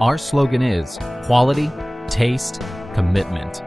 Our slogan is quality, taste, commitment.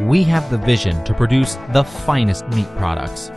We have the vision to produce the finest meat products.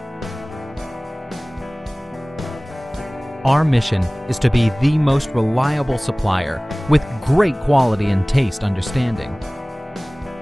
Our mission is to be the most reliable supplier with great quality and taste understanding.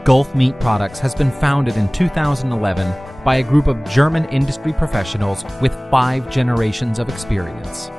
Gulf Meat Products has been founded in 2011 by a group of German industry professionals with five generations of experience.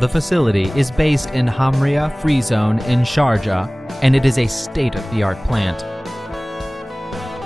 The facility is based in Hamriyah Free Zone in Sharjah, and it is a state of the art plant.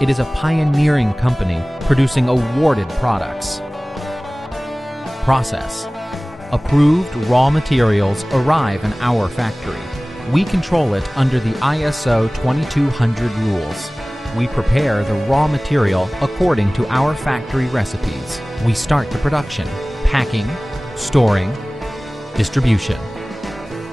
It is a pioneering company producing awarded products. Process Approved raw materials arrive in our factory. We control it under the ISO 2200 rules. We prepare the raw material according to our factory recipes. We start the production, packing, storing, distribution.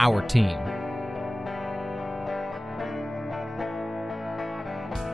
Our team.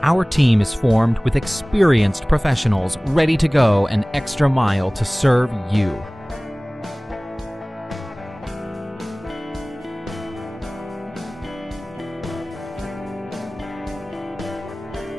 Our team is formed with experienced professionals ready to go an extra mile to serve you.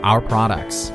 Our products.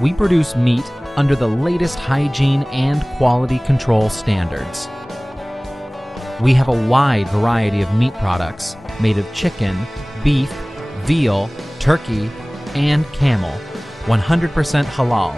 We produce meat under the latest hygiene and quality control standards. We have a wide variety of meat products made of chicken, beef, veal, turkey, and camel, 100% halal.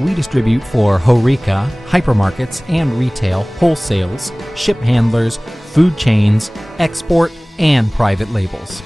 We distribute for Horeca, hypermarkets and retail, wholesales, ship handlers, food chains, export, and private labels.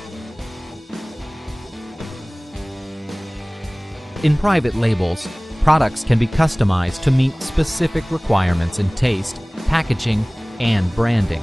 In private labels, products can be customized to meet specific requirements in taste, packaging, and branding.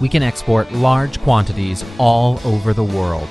We can export large quantities all over the world.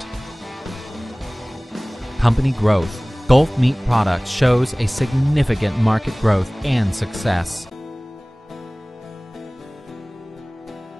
Company growth. Gulf Meat Products shows a significant market growth and success.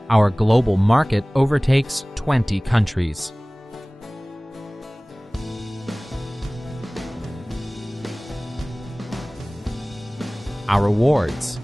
Our global market overtakes 20 countries. Our awards.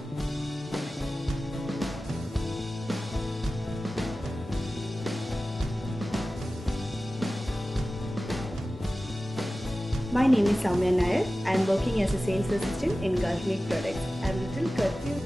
My name is Soumya Nair. I am working as a sales assistant in Gulf Products. I am little confused.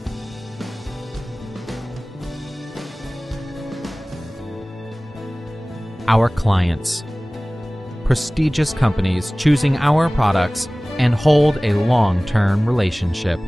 Our clients. Prestigious companies choosing our products and hold a long term relationship.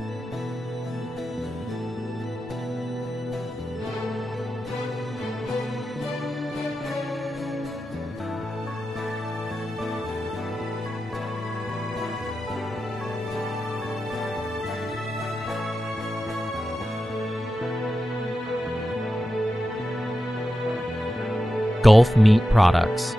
Gulf Meat Products